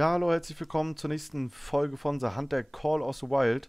Ja, hallo, herzlich willkommen zur nächsten Folge von The Hunter Call of the Wild.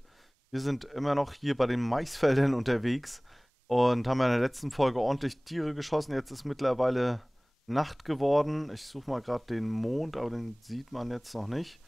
Wir sind immer noch hier bei den Maisfeldern unterwegs und haben ja in der letzten Folge ordentlich Tiere geschossen. Jetzt ist mittlerweile Nacht geworden. Ich suche mal gerade den Mond, aber den sieht man jetzt noch nicht.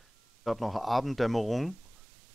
Gerade noch Abenddämmerung,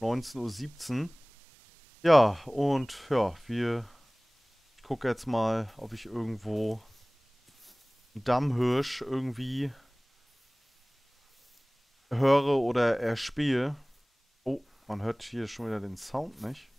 19.17 Uhr. Ja, und ja, wir... Ich gucke jetzt mal, ob ich irgendwo einen Dammhirsch irgendwie höre oder erspiele. Oh, man hört hier schon wieder den Sound nicht.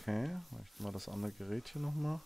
Okay, ich mal das andere Gerät hier nochmal.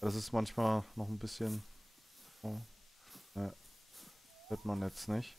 Das ist manchmal noch ein bisschen... Oh, ne, hört man jetzt nicht.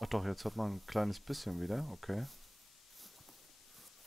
Ach doch, jetzt hört man ein kleines bisschen wieder. Okay.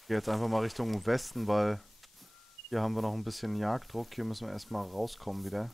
Ich gehe jetzt einfach mal Richtung Westen, weil hier haben wir noch ein bisschen Jagddruck. Hier müssen wir erstmal rauskommen wieder.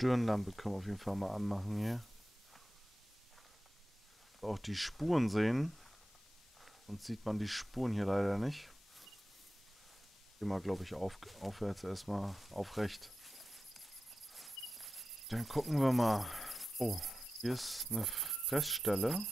Stirnlampe können wir auf jeden Fall mal anmachen hier. Auch die Spuren sehen. Sonst sieht man die Spuren hier leider nicht. Wir, glaube ich, auf, aufwärts erstmal aufrecht. Dann gucken wir mal. Oh, hier ist eine Fressstelle.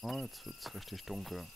Oh, jetzt wird es richtig dunkel.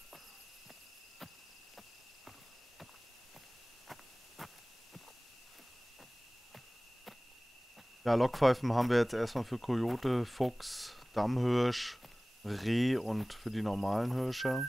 Ja, Lockpfeifen haben wir jetzt erstmal für Kojote, Fuchs, Dammhirsch, Reh und für die normalen Hirsche.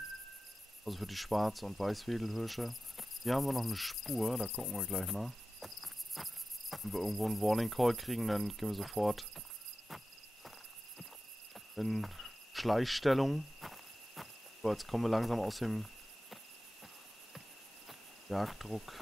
Also für die Schwarz- und Weißwedelhirsche. Hier haben wir noch eine Spur, da gucken wir gleich mal. Wenn wir irgendwo einen Warning Call kriegen, dann gehen wir sofort in Schleichstellung. So, jetzt kommen wir langsam aus dem Jagddruck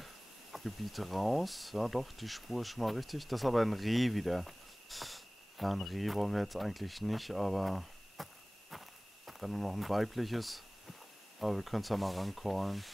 Gebiet raus. Ja, doch, die Spur ist schon mal richtig. Das ist aber ein Reh wieder. Ja, ein Reh wollen wir jetzt eigentlich nicht, aber dann nur noch ein weibliches. Aber wir können es ja mal rancallen.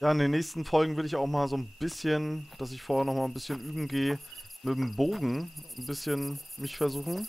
Ja, in den nächsten Folgen will ich auch mal so ein bisschen, dass ich vorher noch mal ein bisschen üben gehe, mit dem Bogen ein bisschen mich versuchen.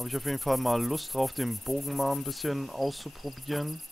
Habe ich auf jeden Fall mal Lust drauf, den Bogen mal ein bisschen auszuprobieren.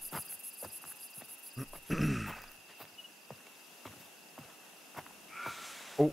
Oh.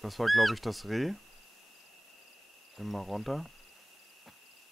Das war, glaube ich, das Reh. Nehmen wir runter.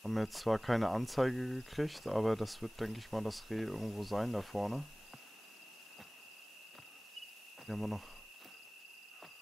Haben jetzt zwar keine Anzeige gekriegt, aber das wird, denke ich mal, das Reh irgendwo sein da vorne. Hier haben wir noch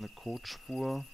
eine Kotspur.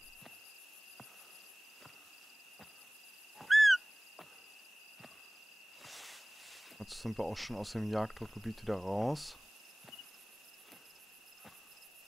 Jetzt sind wir auch schon aus dem Jagddruckgebiet wieder raus.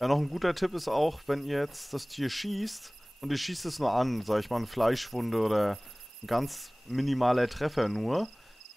Ja, noch ein guter Tipp ist auch, wenn ihr jetzt das Tier schießt und ihr schießt es nur an, sag ich mal, eine Fleischwunde oder ein ganz minimaler Treffer nur.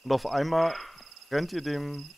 Und auf einmal rennt ihr dem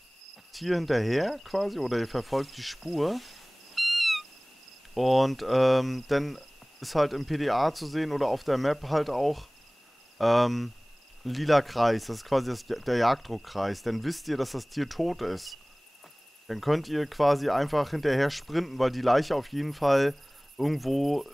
Tier hinterher quasi oder ihr verfolgt die Spur. Und ähm, dann ist halt im PDA zu sehen oder auf der Map halt auch ähm, ein lila Kreis. Das ist quasi das, der Jagddruckkreis. Dann wisst ihr, dass das Tier tot ist. Dann könnt ihr quasi einfach hinterher sprinten, weil die Leiche auf jeden Fall irgendwo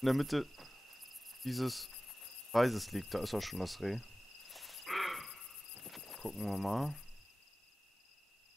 in der Mitte dieses Kreises liegt. Da ist auch schon das Reh. Gucken wir mal.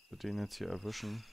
Wir den jetzt hier erwischen.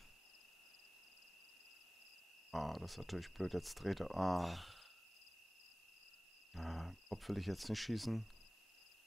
Ah, das ist natürlich blöd. Jetzt dreht er. Ah. ah Kopf will ich jetzt nicht schießen.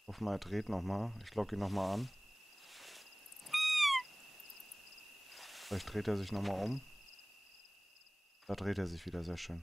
Hoffen wir, er dreht nochmal. Ich logge ihn nochmal an. Vielleicht dreht er sich nochmal um. Da dreht er sich wieder, sehr schön.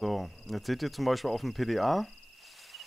So, jetzt seht ihr zum Beispiel auf dem PDA,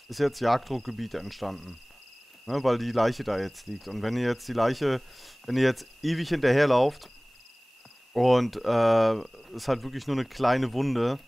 ist jetzt Jagddruckgebiet entstanden. Ne, weil die Leiche da jetzt liegt. Und wenn ihr jetzt die Leiche, wenn ihr jetzt ewig hinterherlauft, und äh, ist halt wirklich nur eine kleine Wunde.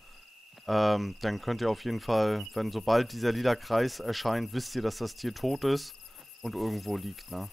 Ähm, dann könnt ihr auf jeden Fall, wenn sobald dieser lila Kreis erscheint, wisst ihr, dass das Tier tot ist und irgendwo liegt, ne?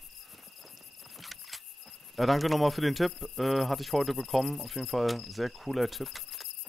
Ja, danke nochmal für den Tipp. Äh, hatte ich heute bekommen. Auf jeden Fall sehr cooler Tipp.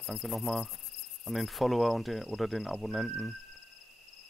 Danke nochmal an den Follower und den, oder den Abonnenten.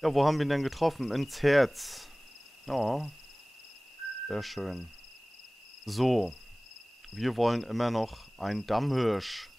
Ja, wo haben wir ihn denn getroffen? Ins Herz. Ja. Sehr schön. So. Wir wollen immer noch einen Dammhirsch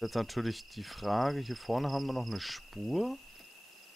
Jetzt natürlich die Frage, hier vorne haben wir noch eine Spur.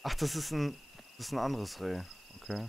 Ach, das ist ein, das ist ein anderes Reh. Okay.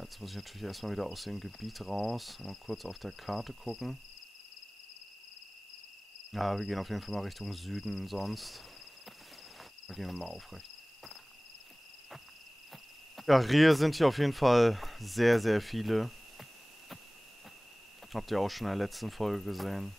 Jetzt muss ich natürlich erstmal wieder aus dem Gebiet raus. Mal kurz auf der Karte gucken. Ja, wir gehen auf jeden Fall mal Richtung Süden sonst. Da gehen wir mal aufrecht. Ja, Rehe sind hier auf jeden Fall sehr, sehr viele. Habt ihr auch schon in der letzten Folge gesehen.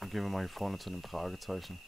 Dann gehen wir mal hier vorne zu dem Fragezeichen.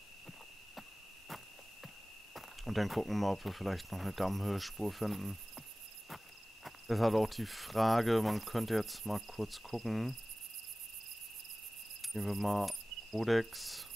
Und dann gucken wir mal, ob wir vielleicht noch eine Dammhirschspur finden. Das hat auch die Frage, man könnte jetzt mal kurz gucken. Gehen wir mal Codex,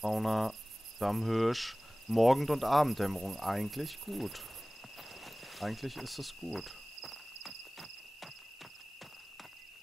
Fauna, Dammhirsch. Morgend- und Abenddämmerung. Eigentlich gut. Eigentlich ist es gut.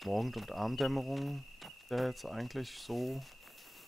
Morgend- und Abenddämmerung wäre jetzt eigentlich so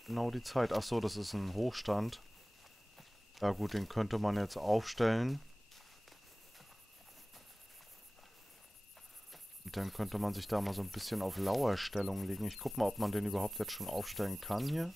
genau die Zeit. Ach so, das ist ein Hochstand. Ja gut, den könnte man jetzt aufstellen. Und dann könnte man sich da mal so ein bisschen auf Lauerstellung legen. Ich guck mal, ob man den überhaupt jetzt schon aufstellen kann hier.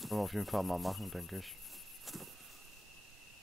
Können wir auf jeden Fall mal machen, denke ich.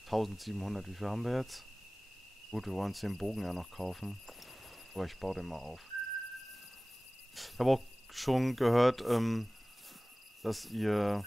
1700, wie viel haben wir jetzt? Gut, wir wollen uns den Bogen ja noch kaufen. Aber ich baue den mal auf. Ich habe auch schon gehört, ähm, dass ihr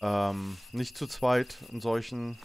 ähm, nicht zu zweit in solchen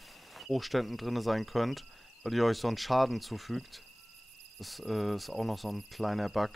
Hochständen drin sein könnt, weil ihr euch so einen Schaden zufügt. Das äh, ist auch noch so ein kleiner Bug.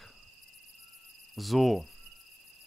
So.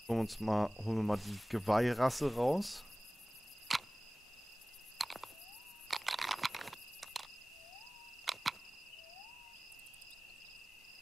Holen wir, uns mal, holen wir mal die Geweihrasse raus.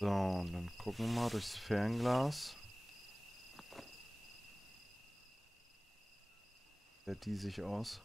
So, und dann gucken wir mal durchs Fernglas. Sieht die sich aus?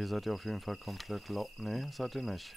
Hier seid ihr auf jeden Fall komplett lau... Ne, seid ihr nicht.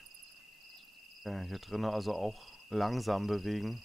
Okay, hier drinnen also auch langsam bewegen.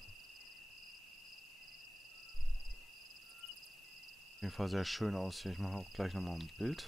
Auf jeden Fall sehr schön aus hier. Ich mache auch gleich nochmal ein Bild.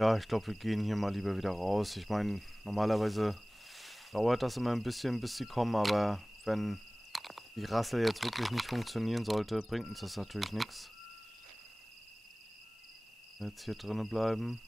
Ja, ich glaube, wir gehen hier mal lieber wieder raus. Ich meine, normalerweise dauert das immer ein bisschen, bis sie kommen, aber wenn die Rassel jetzt wirklich nicht funktionieren sollte, bringt uns das natürlich nichts. Jetzt hier drinnen bleiben.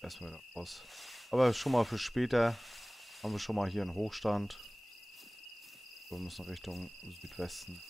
Erstmal wieder raus. Aber schon mal für später haben wir schon mal hier einen Hochstand. Wir müssen Richtung Südwesten.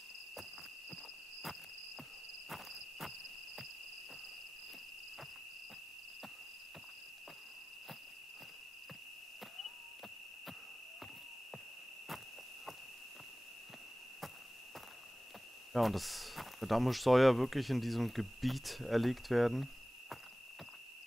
Ja, und das Dammisch soll ja wirklich in diesem Gebiet erlegt werden.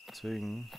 Deswegen.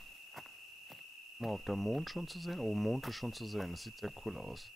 Mal, ob der Mond schon zu sehen? Oh, Mond ist schon zu sehen. Das sieht sehr cool aus.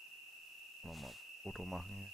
Nochmal ein Foto machen hier.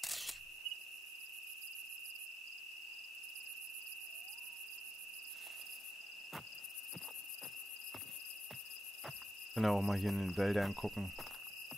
Können ja auch mal hier in den Wäldern gucken.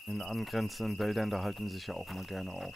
In den angrenzenden Wäldern, da halten sich ja auch mal gerne auf.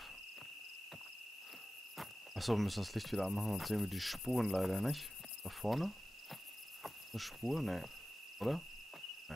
Achso, wir müssen das Licht wieder anmachen, sonst sehen wir die Spuren leider nicht. Da vorne? Eine Spur? Nee. Oder? Nee.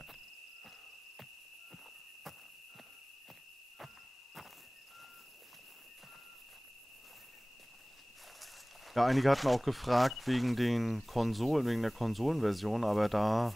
Ja, einige hatten auch gefragt wegen den Konsolen, wegen der Konsolenversion, aber da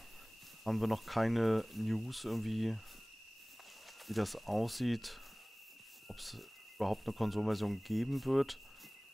haben wir noch keine News irgendwie, wie das aussieht, ob es überhaupt eine Konsolenversion geben wird.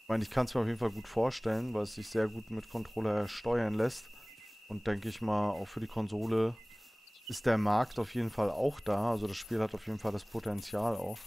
Ich meine, ich kann es mir auf jeden Fall gut vorstellen, weil es sich sehr gut mit Controller steuern lässt. Und denke ich mal, auch für die Konsole ist der Markt auf jeden Fall auch da. Also das Spiel hat auf jeden Fall das Potenzial auch.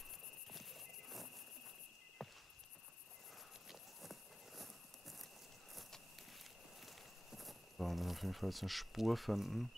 So, wir müssen auf jeden Fall jetzt eine Spur finden.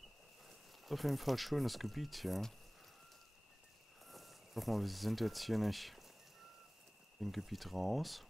Auf jeden Fall schönes Gebiet hier. Guck mal, wir sind jetzt hier nicht im Gebiet raus.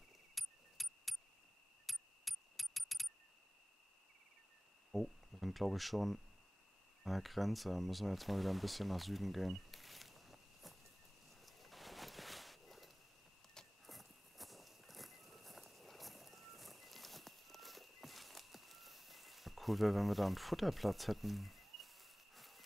Sind glaube ich schon an der Grenze. Müssen wir jetzt mal wieder ein bisschen nach Süden gehen. cool wäre, wenn wir da einen Futterplatz hätten.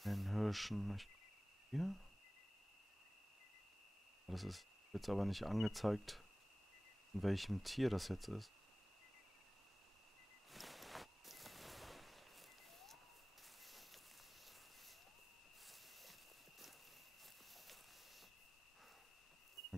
Den Hirschen. Hier? Das ist jetzt aber nicht angezeigt, in welchem Tier das jetzt ist.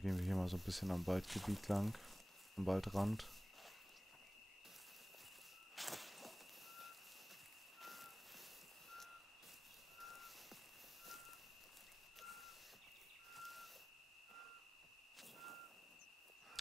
Gehen wir hier mal so ein bisschen am Waldgebiet lang, am Waldrand.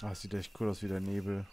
Ah, sieht echt cool aus, wie der Nebel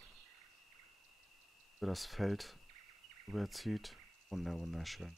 über das Feld überzieht. Wunder, wunderschön.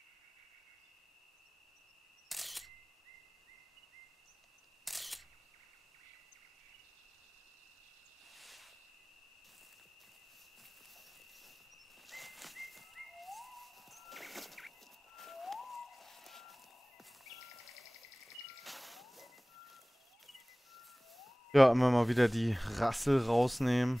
Ja, immer mal wieder die Rassel rausnehmen.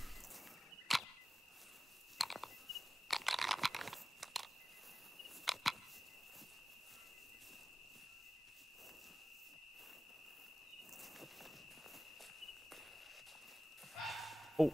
Oh.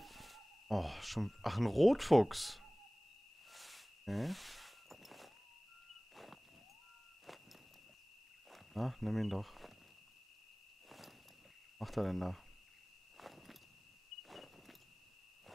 Oh, schon. Ach, ein Rotfuchs. Okay. Na, nimm ihn doch. Macht er denn da?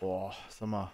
Boah, sag mal.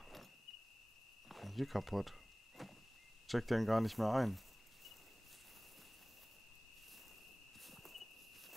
Hier kaputt. Checkt den gar nicht mehr ein.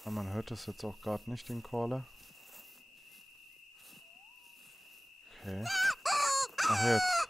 Aber man hört das jetzt auch gerade nicht, den Caller. Okay. Ach, jetzt.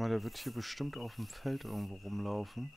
mal, der wird hier bestimmt auf dem Feld irgendwo rumlaufen.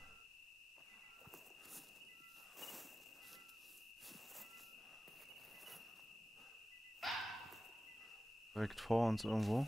Direkt vor uns irgendwo.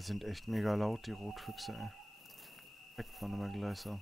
Die sind echt mega laut, die Rotfüchse, ey. Checkt man immer gleich so.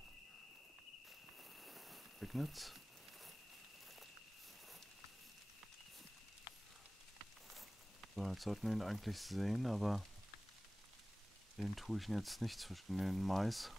Regnet's? So, jetzt sollten wir ihn eigentlich sehen, aber den tue ich jetzt nicht zwischen den Mais.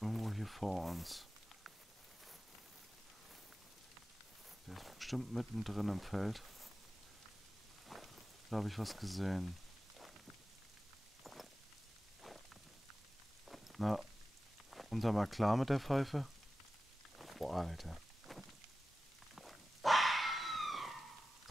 Irgendwo hier vor uns. Bestimmt mittendrin im Feld. Da habe ich was gesehen. Na, kommt er mal klar mit der Pfeife? Boah, Alter.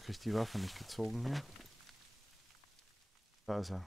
Kriegt die Waffe nicht gezogen hier. Da ist er.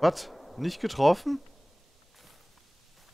Was? Nicht getroffen?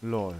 Lol.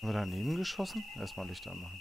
Haben wir daneben geschossen? Erstmal Licht anmachen.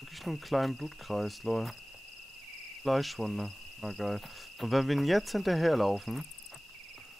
Wirklich nur einen kleinen Blutkreis, lol. Fleischwunde. Na geil. Und wenn wir ihn jetzt hinterherlaufen,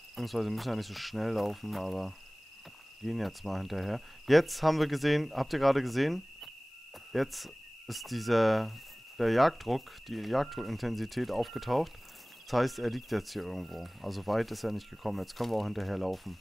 beziehungsweise müssen ja nicht so schnell laufen, aber gehen jetzt mal hinterher. Jetzt haben wir gesehen, habt ihr gerade gesehen? Jetzt ist dieser der Jagddruck, die Jagdruckintensität aufgetaucht. Das heißt, er liegt jetzt hier irgendwo. Also weit ist er nicht gekommen. Jetzt können wir auch hinterher laufen.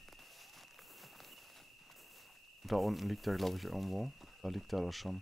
Da unten liegt er, glaube ich, irgendwo. Da liegt er doch schon.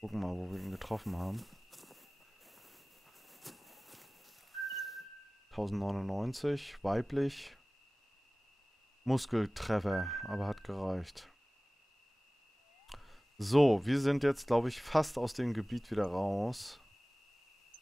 Gucken mal, wo wir ihn getroffen haben. 1099, weiblich. Muskeltreffer, aber hat gereicht. So, wir sind jetzt, glaube ich, fast aus dem Gebiet wieder raus.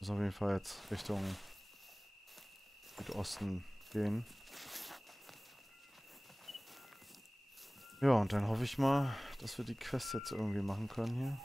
Muss auf jeden Fall jetzt Richtung Südosten gehen. Ja, und dann hoffe ich mal, dass wir die Quest jetzt irgendwie machen können hier.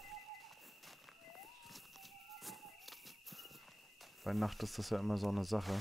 Bei Nacht ist das ja immer so eine Sache.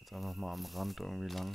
Jetzt einfach mal am Rand irgendwie lang.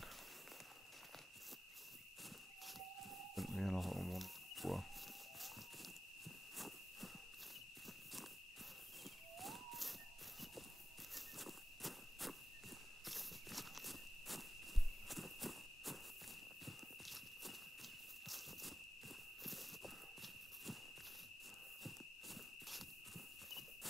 Finden wir hier noch irgendwo eine Spur.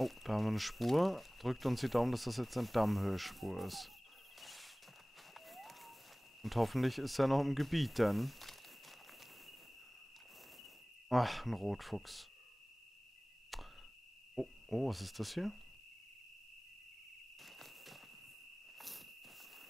Oh, da haben wir eine Spur. Drückt uns die Daumen, dass das jetzt eine Dammhöhe-Spur ist. Und hoffentlich ist er noch im Gebiet dann. Ach, ein Rotfuchs. Oh, oh, was ist das hier?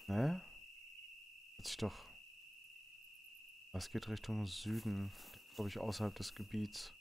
Ne? Hat sich doch... Das geht Richtung Süden. Glaube ich, außerhalb des Gebiets.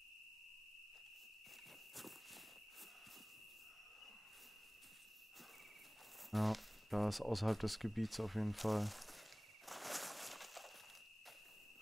Ja, da ist außerhalb des Gebiets auf jeden Fall.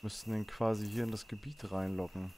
Müssten den quasi hier in das Gebiet reinlocken.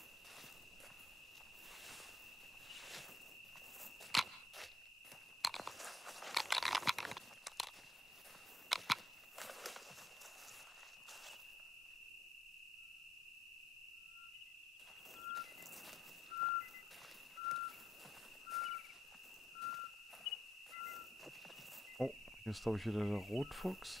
Oh, hier ist glaube ich wieder der Rotfuchs.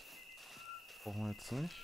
Brauchen wir jetzt nicht.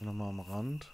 Nochmal am Rand.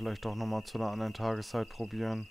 Vielleicht auch nochmal zu einer anderen Tageszeit probieren.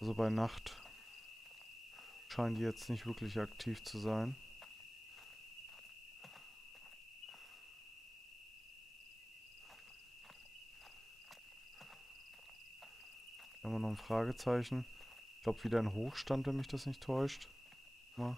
Also bei Nacht scheinen die jetzt nicht wirklich aktiv zu sein. Haben wir noch ein Fragezeichen. Ich glaube wieder ein Hochstand, wenn mich das nicht täuscht. Oh,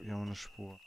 hier haben wir eine Spur.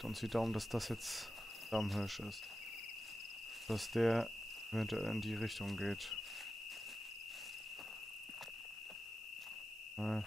Drückt uns Daumen, dass das jetzt Dammhirsch ist. Dass der eventuell in die Richtung geht. Äh,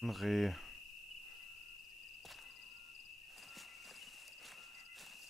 ein Reh.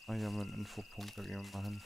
Ah, hier haben wir einen Infopunkt, da gehen wir mal hin.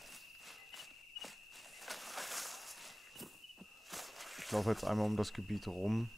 Ich laufe jetzt einmal um das Gebiet rum.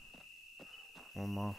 Mal.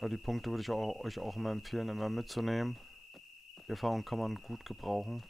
Aber die Punkte würde ich auch, euch auch immer empfehlen, immer mitzunehmen. Die Erfahrung kann man gut gebrauchen.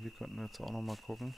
Hier könnten wir jetzt auch noch mal gucken.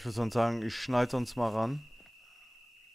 Ich würde sonst sagen, ich schneide sonst mal ran.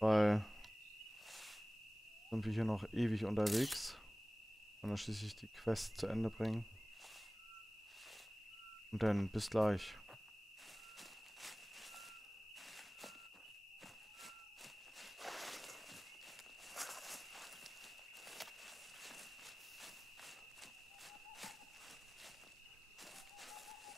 Weil sind wir hier noch ewig unterwegs. Und dann schließlich die Quest zu Ende bringen. Und dann bis gleich.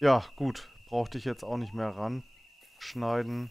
Ja, gut. Brauchte ich jetzt auch nicht mehr ranschneiden.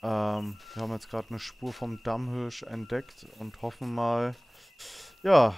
Ähm, wir haben jetzt gerade eine Spur vom Dammhirsch entdeckt und hoffen mal, ja,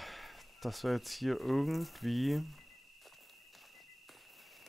dass wir jetzt hier irgendwie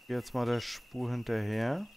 jetzt mal der Spur hinterher.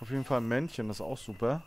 Auf jeden Fall ein Männchen, das ist auch super.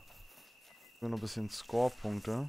Nur ein bisschen Score-Punkte.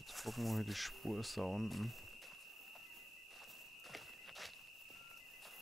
Jetzt gucken, wo hier die Spur ist, da unten.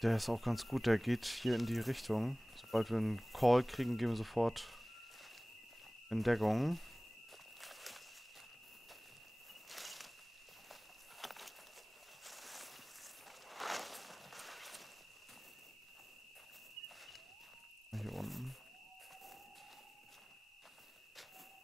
Der ist auch ganz gut, der geht hier in die Richtung. Sobald wir einen Call kriegen, gehen wir sofort in Deckung. Hier unten.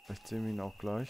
Vielleicht sehen wir ihn auch gleich.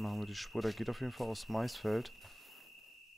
Vorne haben wir die Spur, der geht auf jeden Fall aus Maisfeld.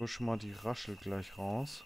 Ich schon mal die Raschel gleich raus.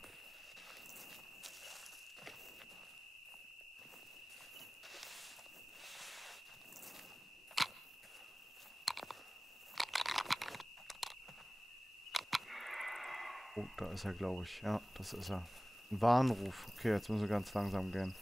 Oh, da ist er, glaube ich. Ja, das ist er. Ein Warnruf. Okay, jetzt müssen wir ganz langsam gehen.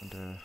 Und der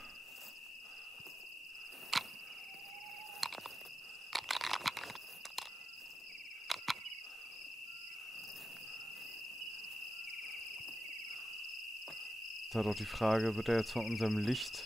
halt auch die Frage, wird er jetzt von unserem Licht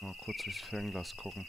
mal kurz durchs Fernglas gucken.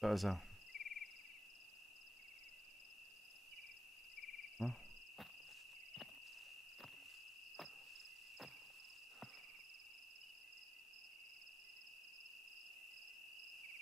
Da ist er. Ja.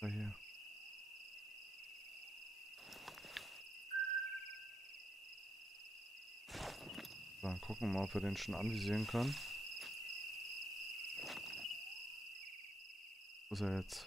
Da hier. So, Dann gucken wir den schon anvisieren können. Wo ist er jetzt?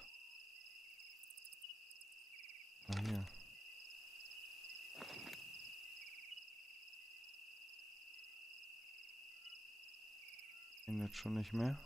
Ah, hier. Den jetzt schon nicht mehr.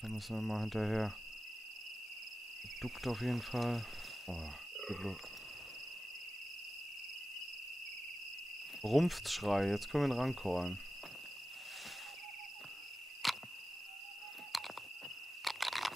Da müssen wir mal hinterher. Duckt auf jeden Fall. Oh, geblo- Rumpfschrei, jetzt können wir ihn rankallen.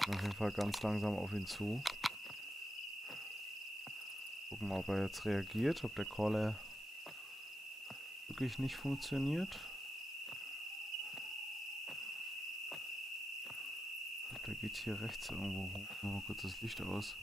Auf jeden Fall ganz langsam auf ihn zu. Gucken mal, ob er jetzt reagiert, ob der Caller wirklich nicht funktioniert. Ich glaub, Der geht hier rechts irgendwo hoch. Machen wir mal kurz das Licht aus.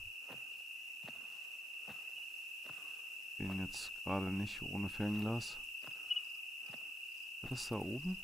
Den jetzt gerade nicht ohne Fernglas. Das da oben?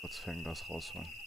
Kurz Fernglas rausholen.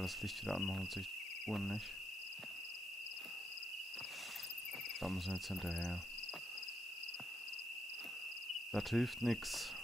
Ja, das Licht wieder anmachen und sich Uhren nicht. Da müssen wir jetzt hinterher. Das hilft nix.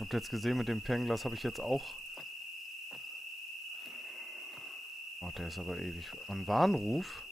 Habt ihr jetzt gesehen, mit dem Fernglas habe ich jetzt auch... Oh, der ist aber ewig. Ein Warnruf?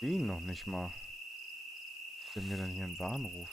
Den noch nicht mal. Sind mir denn hier ein Warnruf?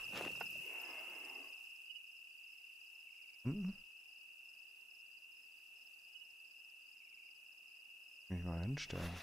Unten? Geh ich mal hin. hinstellen?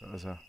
Da ist er.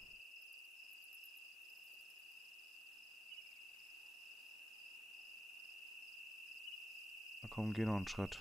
Na komm, geh noch einen Schritt.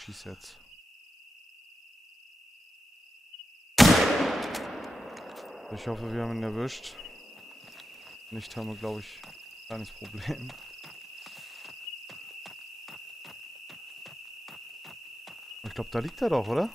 Schieß jetzt. Ich hoffe, wir haben ihn erwischt. Nicht haben wir, glaube ich, ein kleines Problem. Ich glaube, da liegt er doch, oder?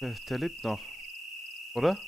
Der, der lebt noch. Oder?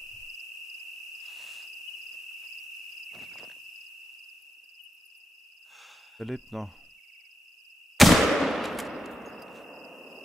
Der lebt noch.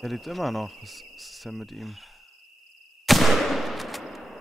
Er lebt immer noch. Was, was ist denn mit ihm?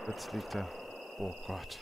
Jetzt liegt er. Oh Gott.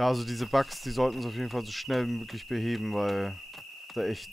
Ja, also diese Bugs, die sollten sie auf jeden Fall so schnell wie möglich beheben, weil da echt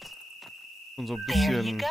schon so ein bisschen...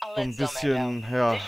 So ein bisschen, ja...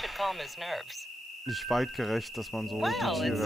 Nicht weitgerecht, dass man so erlegt.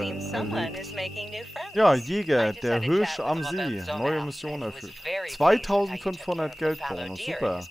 Ja, Jäger, der Hirsch am See. Neue Mission erfüllt. 2500 Geldbonus, super.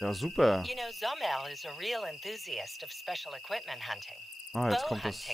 Ja, super. You know, Zomel is a real enthusiast of special equipment hunting. Ah, jetzt kommt das.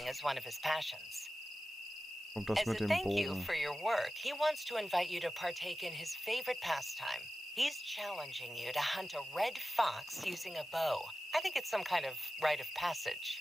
Kommt das mit dem Bogen. for your work, he wants to invite you to partake in his favorite pastime. He's challenging you to hunt a red fox using a bow. I think it's some kind of rite of passage.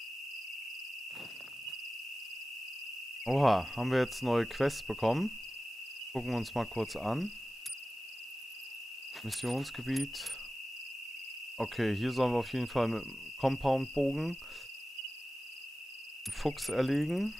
Oha, haben wir jetzt neue Quests bekommen? Gucken wir uns mal kurz an. Missionsgebiet. Okay, hier sollen wir auf jeden Fall mit dem Compound-Bogen einen Fuchs erlegen.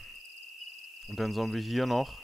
Und dann sollen wir hier noch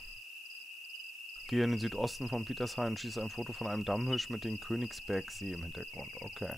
gehen in den Südosten von Petersheim und schießen ein Foto von einem Dammhirsch mit dem Königsbergsee im Hintergrund. Okay.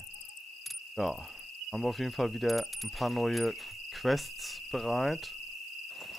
Ja, haben wir auf jeden Fall wieder ein paar neue Quests bereit.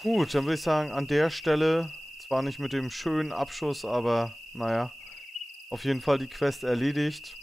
Gut, dann würde ich sagen, an der Stelle, zwar nicht mit dem schönen Abschuss, aber naja, auf jeden Fall die Quest erledigt.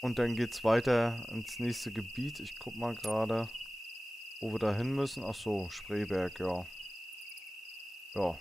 Und dann geht's weiter ins nächste Gebiet. Ich guck mal gerade, wo wir da hin müssen. Ach so, Spreeberg, ja. Ja.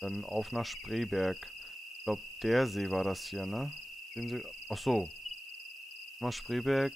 Dann auf nach Spreeberg. Ich glaube, der See war das hier, ne? Den See Ach so. Mal Spreeberg.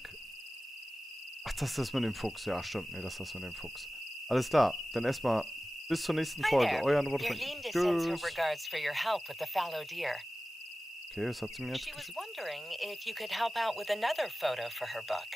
Ach, das ist das mit dem Fuchs. Ja, stimmt. Nee, das ist das mit dem Fuchs. Alles klar. Dann erstmal bis zur nächsten Folge. Euer Norbert. Tschüss. Okay, was hat sie mir jetzt She was wondering if you could help out with another photo for her book.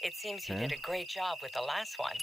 It seems you okay. did a great job with the last one.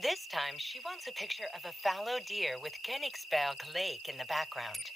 This time, she wants a picture of a fallow deer with Königsberg Lake in the background.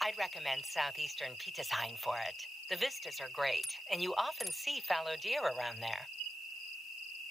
I'd recommend southeastern Petersheim for it. The vistas are great, and you often see fallow deer around there.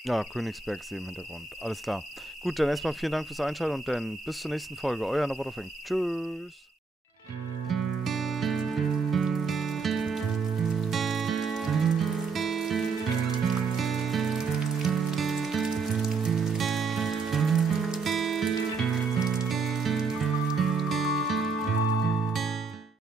Ja, Königsbergsee im Hintergrund. Alles klar. Gut, dann erstmal vielen Dank fürs Einschalten und dann bis zur nächsten Folge. Euer Norbert Tschüss.